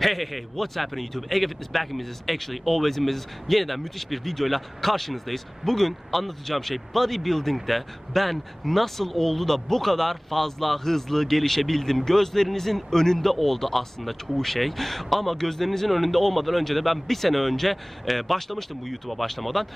Hey hey hey what's happening YouTube? Ege Fitness back in business actually always in business. Yeniden müthiş bir videoyla karşınızdayız. Bugün anlatacağım şey bodybuilding'de ben nasıl oldu da bu kadar fazla hızlı gelişebildim. Gözlerinizin önünde oldu aslında çoğu şey. Ama gözlerinizin önünde olmadan önce de ben bir sene önce e, başlamıştım bu YouTube'a başlamadan.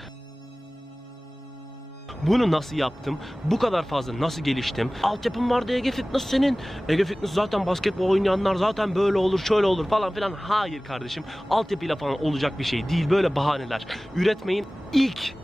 Bunu nasıl yaptım? Bu kadar fazla nasıl geliştim? Altyapım vardı Ege Fitness senin. Ege Fitness zaten basketbol oynayanlar zaten böyle olur, şöyle olur falan filan. Hayır kardeşim. Altyapıyla falan olacak bir şey değil. Böyle bahaneler. Üretmeyin. İlk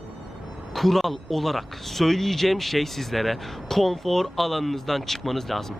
kural olarak söyleyeceğim şey sizlere konfor alanınızdan çıkmanız lazım.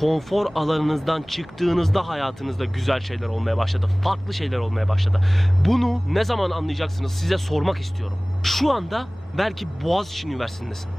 Konfor alanınızdan çıktığınızda hayatınızda güzel şeyler olmaya başladı. Farklı şeyler olmaya başladı. Bunu ne zaman anlayacaksınız size sormak istiyorum. Şu anda belki Boğaziçi Üniversitesi'ndesin.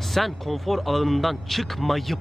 Sen konfor alanından çıkmayıp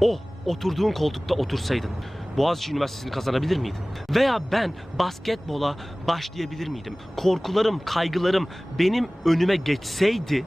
o oturduğun koltukta otursaydın Boğaziçi Üniversitesi'ni kazanabilir miydin? Veya ben basketbola başlayabilir miydim? Korkularım, kaygılarım benim önüme geçseydi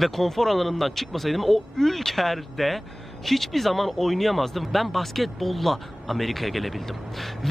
ve konfor alanından çıkmasaydım o ülkerde hiçbir zaman oynayamazdım. Ben basketbolla Amerika'ya gelebildim.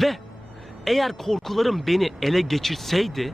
Ve eğer korkularım beni ele geçirseydi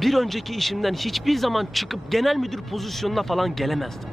bir önceki işimden hiçbir zaman çıkıp genel müdür pozisyonuna falan gelemezdim.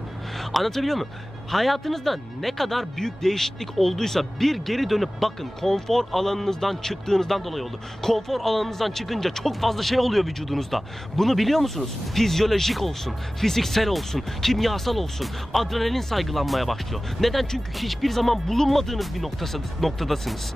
Anlatabiliyor muyum? Hayatınızda ne kadar büyük değişiklik olduysa bir geri dönüp bakın konfor alanınızdan çıktığınızdan dolayı oldu. Konfor alanınızdan çıkınca çok fazla şey oluyor vücudunuzda. Bunu biliyor musunuz? Fizyolojik olsun, fiziksel olsun, kimyasal olsun. Adrenalin saygılanmaya başlıyor. Neden? Çünkü hiçbir zaman bulunmadığınız bir noktası, noktadasınız.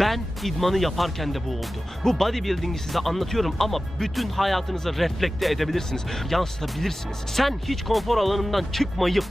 Ben idmanı yaparken de bu oldu. Bu bodybuilding'i size anlatıyorum ama bütün hayatınıza reflekte edebilirsiniz, yansıtabilirsiniz. Sen hiç konfor alanından çıkmayıp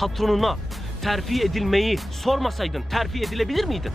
patronuna terfi edilmeyi sormasaydın terfi edilebilir miydin?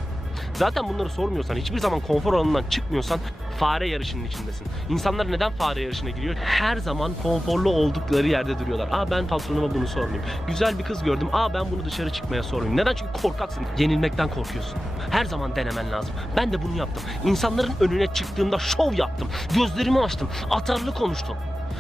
Zaten bunları sormuyorsan, hiçbir zaman konfor alanından çıkmıyorsan fare yarışının içindesin. İnsanlar neden fare yarışına giriyor? Her zaman konforlu oldukları yerde duruyorlar. Aa ben patronuma bunu sormayayım. Güzel bir kız gördüm. Aa ben bunu dışarı çıkmaya sormayayım. Neden? Çünkü korkaksın. Yenilmekten korkuyorsun. Her zaman denemen lazım. Ben de bunu yaptım. İnsanların önüne çıktığımda şov yaptım. Gözlerimi açtım. Atarlı konuştum.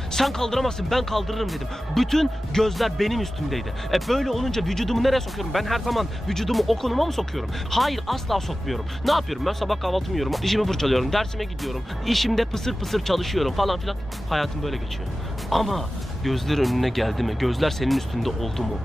Sen kaldıramazsın ben kaldırırım dedim. Bütün gözler benim üstümdeydi. E böyle olunca vücudumu nereye sokuyorum? Ben her zaman vücudumu o konuma mı sokuyorum? Hayır asla sokmuyorum. Ne yapıyorum? Ben sabah kahvaltımı yiyorum, dişimi fırçalıyorum, dersime gidiyorum. işimde pısır pısır çalışıyorum falan filan. Hayatım böyle geçiyor. Ama gözler önüne geldi mi? Gözler senin üstünde oldu mu?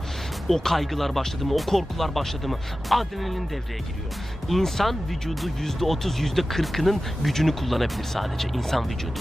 O kaygılar başladı mı? O korkular başladı mı? Adrenalin devreye giriyor. İnsan vücudu %30, %40'ının gücünü kullanabilir sadece insan vücudu.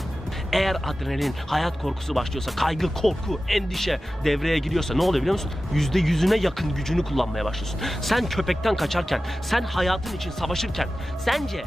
Eğer adrenalin, hayat korkusu başlıyorsa, kaygı, korku, endişe devreye giriyorsa ne oluyor biliyor musun? Yüzde yüzüne yakın gücünü kullanmaya başlıyorsun. Sen köpekten kaçarken, sen hayatın için savaşırken, sence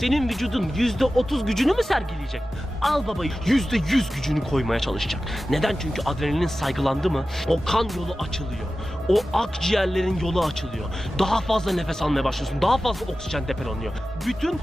senin vücudun yüzde otuz gücünü mü sergileyecek? Al babayı yüzde yüz gücünü koymaya çalışacak. Neden? Çünkü adrenalin saygılandı mı o kan yolu açılıyor. O akciğerlerin yolu açılıyor. Daha fazla nefes almaya başlıyorsun. Daha fazla oksijen depolanıyor. Bütün e,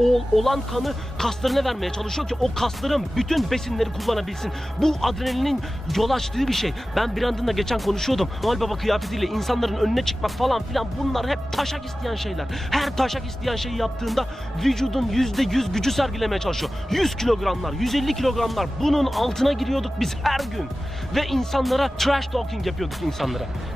o, olan kanı kaslarına vermeye çalışıyor ki o kasların bütün besinleri kullanabilsin. Bu adrenalinin yol açtığı bir şey. Ben Brandon'la geçen konuşuyordum. Noel Baba kıyafetiyle insanların önüne çıkmak falan filan bunlar hep taşak isteyen şeyler. Her taşak isteyen şeyi yaptığında vücudun yüzde yüz gücü sergilemeye çalışıyor. 100 kilogramlar, 150 kilogramlar bunun altına giriyorduk biz her gün. Ve insanlara trash talking yapıyorduk insanlara.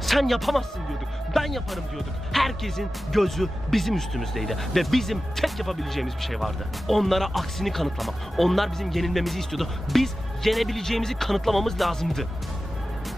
Sen yapamazsın diyorduk. Ben yaparım diyorduk. Herkesin gözü bizim üstümüzdeydi. Ve bizim tek yapabileceğimiz bir şey vardı. Onlara aksini kanıtlamak. Onlar bizim yenilmemizi istiyordu. Biz yenebileceğimizi kanıtlamamız lazımdı.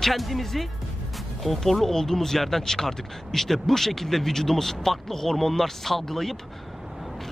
Kendimizi konforlu olduğumuz yerden çıkardık. İşte bu şekilde vücudumuz farklı hormonlar salgılayıp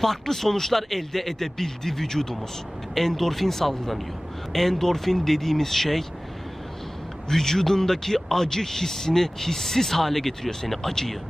farklı sonuçlar elde edebildi vücudumuz. Endorfin salgılanıyor. Endorfin dediğimiz şey vücudundaki acı hissini hissiz hale getiriyor seni acıyı.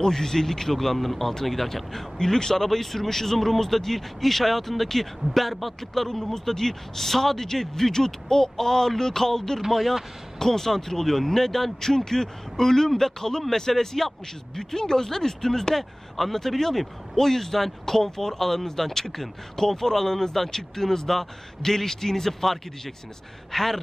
O 150 kilogramların altına giderken lüks arabayı sürmüşüz umurumuzda değil. iş hayatındaki berbatlıklar umurumuzda değil. Sadece vücut o ağırlığı kaldırmaya konsantre oluyor. Neden? Çünkü ölüm ve kalım meselesi yapmışız. Bütün gözler üstümüzde. Anlatabiliyor muyum? O yüzden konfor alanınızdan çıkın. Konfor alanınızdan çıktığınızda geliştiğinizi fark edeceksiniz. Her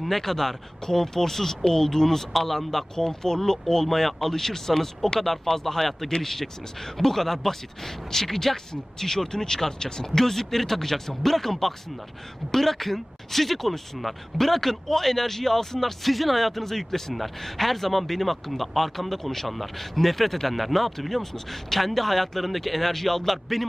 ne kadar konforsuz olduğunuz alanda konforlu olmaya alışırsanız o kadar fazla hayatta gelişeceksiniz. Bu kadar basit. Çıkacaksın, tişörtünü çıkartacaksın, gözlükleri takacaksın. Bırakın baksınlar. Bırakın sizi konuşsunlar. Bırakın o enerjiyi alsınlar, sizin hayatınıza yüklesinler. Her zaman benim hakkımda, arkamda konuşanlar, nefret edenler ne yaptı biliyor musunuz? Kendi hayatlarındaki enerjiyi aldılar, benim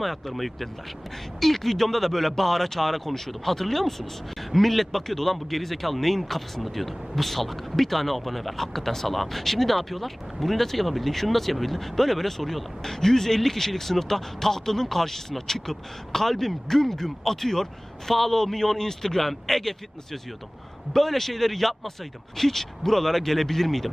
hayatlarıma yüklediler. İlk videomda da böyle bağıra çağıra konuşuyordum. Hatırlıyor musunuz? Millet bakıyordu lan bu gerizekalı neyin kafasında diyordu. Bu salak. Bir tane abone ver. Hakikaten salağım. Şimdi ne yapıyorlar? Bunu nasıl yapabildin? Şunu nasıl yapabildin? Böyle böyle soruyorlar. 150 kişilik sınıfta tahtanın karşısına çıkıp kalbim güm güm atıyor. Follow me on Instagram. Ege Fitness yazıyordum. Böyle şeyleri yapmasaydım hiç buralara gelebilir miydim?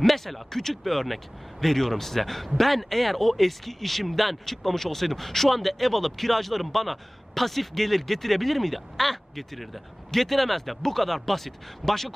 Mesela küçük bir örnek veriyorum size. Ben eğer o eski işimden çıkmamış olsaydım şu anda ev alıp kiracılarım bana pasif gelir getirebilir miydi? Eh getirirdi. Getiremez de bu kadar basit. Başka